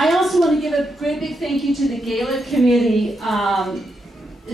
I also want to give a great big thank you to the Gala Committee. Um,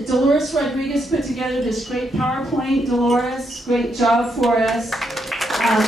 Dolores Rodriguez put together this great PowerPoint. Dolores, great job for us. Um,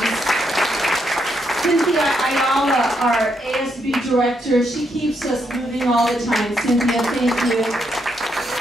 Cynthia Ayala, our ASB director, she keeps us moving all the time. Cynthia, thank you.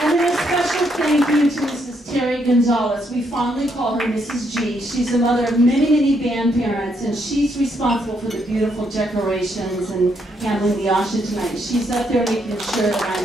And then a special thank you to Mrs. Terry Gonzalez. We fondly call her Mrs. G. She's the mother of many, many band parents, and she's responsible for the beautiful decorations and handling the Asha tonight. She's up there making sure that I'm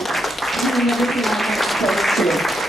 doing everything I'm supposed to.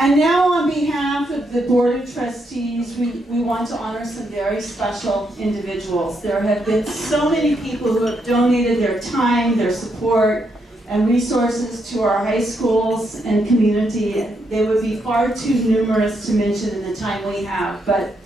And now on behalf of the Board of Trustees, we, we want to honor some very special individuals. There have been so many people who have donated their time, their support, and resources to our high schools and community. They would be far too numerous to mention in the time we have, but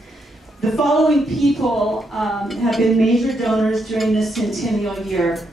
the following people um, have been major donors during this centennial year.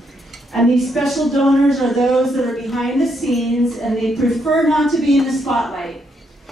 And these special donors are those that are behind the scenes and they prefer not to be in the spotlight.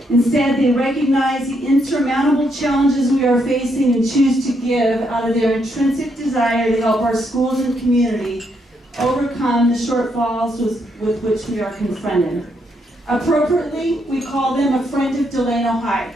Instead, they recognize the insurmountable challenges we are facing and choose to give out of their intrinsic desire to help our schools and community overcome the shortfalls with, with which we are confronted. Appropriately, we call them a friend of Delano High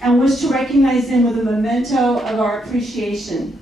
and wish to recognize them with a memento of our appreciation.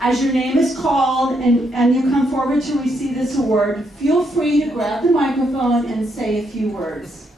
As your name is called and, and you come forward to receive this award, feel free to grab the microphone and say a few words.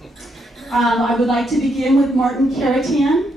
Um, I would like to begin with Martin Caratan.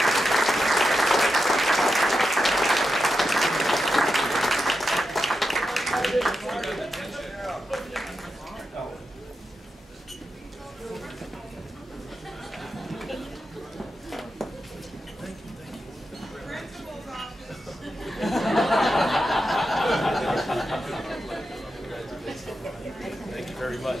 Thank you very much.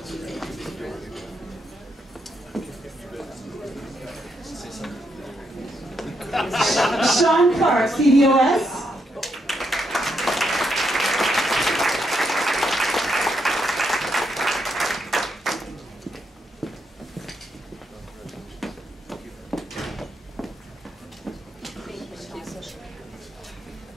Sean Clark, CBOS.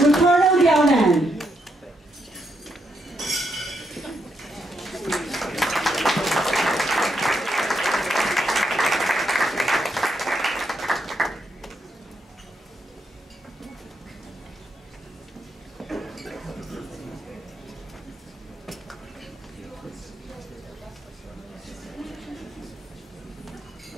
Ricardo Galvan.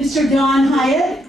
Mr. Don Hyatt.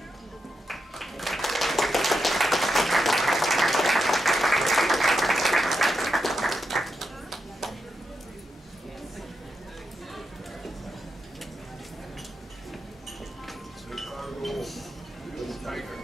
The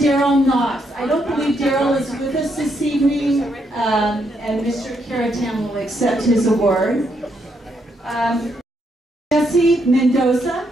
Daryl Knox. I don't believe Daryl is with us this evening, um, and Mr. Caratan will accept his award. Um, Jesse Mendoza.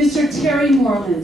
Mr. Terry Moreland.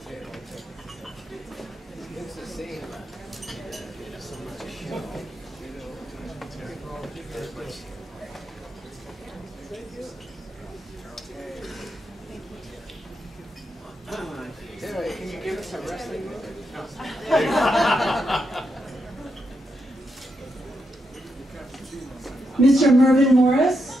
Mervyn Morris.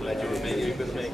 Glad you were made it. You could make it.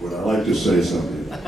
Would I like to say something?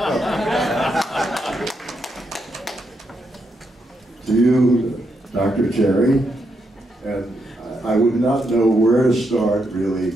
To you, Dr. Terry, and I I would not know where to start, really.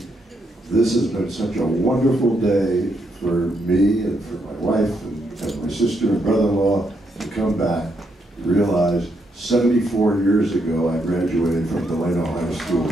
This has been such a wonderful day for me and for my wife and and my sister and brother-in-law to come back, and realize 74 years ago, I graduated from Delano High School.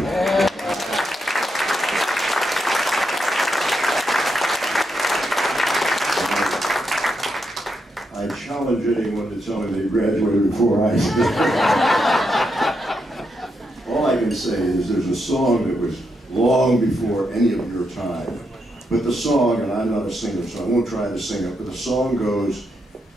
I challenge anyone to tell me they graduated before I did. All I can say is there's a song that was long before any of your time. But the song, and I'm not a singer, so I won't try to sing it, but the song goes,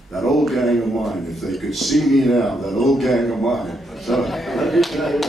that old gang of mine, if they could see me now, that old gang of mine. So let me tell you,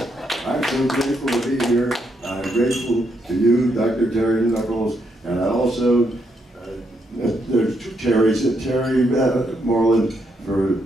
I'm so grateful to be here. I'm grateful to you, Dr. Terry Knuckles, and I also uh, there's two Terrys, Terry uh, Moreland for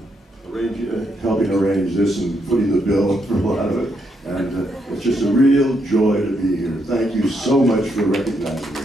arrange, uh, helping arrange this and footing the bill for a lot of it. And uh, it's just a real joy to be here. Thank you so much for recognizing me.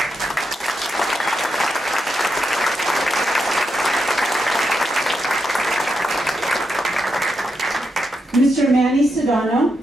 Mr. Manny Sedano.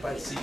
Glad to see you.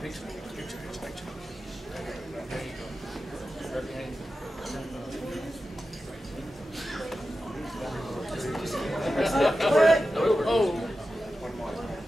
Picture, picture, picture, picture. Oh.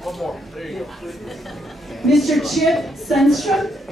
One more, there you go. Mr. Chip Sundstrom.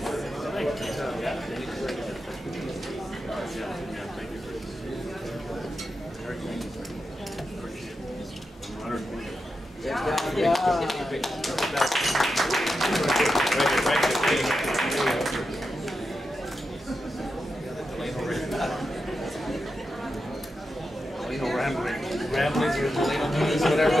Delano rambling, ramblings or Delano news, whatever.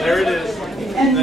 There it is. And.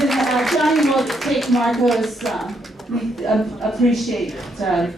Zan, uh, Johnny will take Marco's, uh, we appreciate, uh,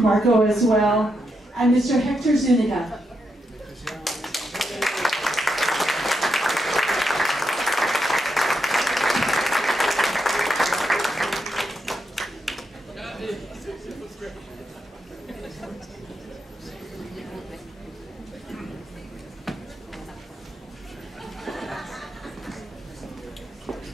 Marco as well. And Mr. Hector Zuniga.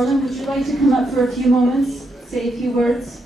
Would you like to come up for a few moments, say a few words?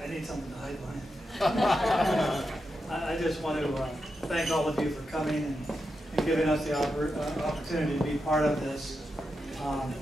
I need something to hide behind. I, I just want to uh, thank all of you for coming and, and giving us the oppor- uh, opportunity to be part of this. Um,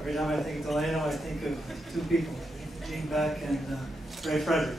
every time I think of Delano, I two people, Gene Beck and uh, Ray Frederick.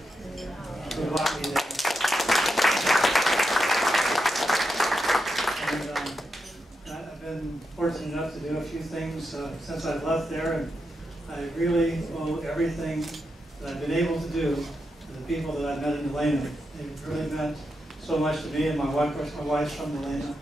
And um, I- I've been fortunate enough to do a few things uh, since I've left there, and I really owe everything that I've been able to do to the people that I've met in Delano. They've really meant so much to me and my wife, of course, my wife's from Delano.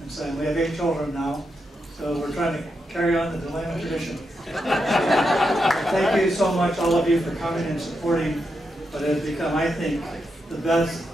And so we have eight children now, so we're trying to carry on the Delano tradition. Thank you so much, all of you, for coming and supporting what has become, I think, the best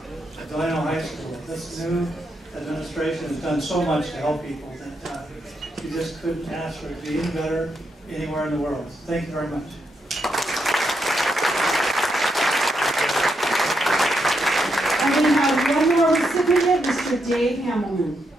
Delano High School. This new administration has done so much to help people that uh, you just couldn't ask for it to be any better anywhere in the world. Thank you very much. And we have one more recipient, Mr. Dave Hamelman.